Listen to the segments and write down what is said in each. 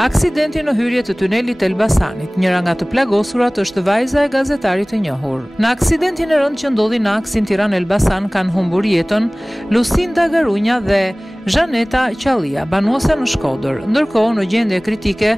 Aksidenti në hyrje të tunelit të Elbasanit, njëra nga të plagosurat është vajza e gazetarit të njohur. Në aksidentin e rëndë që ndodhi në aksin Tiranë Elbasan kanë humbur jetën Lucinda Garunja dhe Zhaneta Qalia, banuese në Shkodër. Ndërkohë në gjendje kritike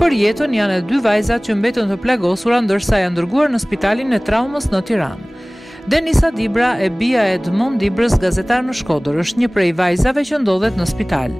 për jetën janë edhe dy vajzat që mbetën të plagosura ndërsa janë dërguar në spitalin e traumës në Tiranë. Denisa Dibra, e bija e Edmond Dibrës, gazetar në Shkodër, është një prej vajzave që ndodhet në spital.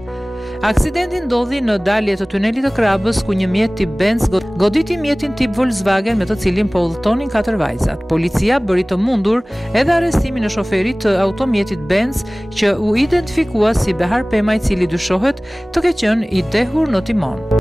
Aksidenti ndodhi në dalje të tunelit të Krrabës, ku një mjet tip Benz goditi mjetin tip Volkswagen me të cilin po udhëtonin katër vajzat. Policia bëri të mundur edhe arrestimin e shoferit të automjetit Benz, që u identifikua si Behar Pema, i cili dyshohet të ketë qenë i dehur në timon.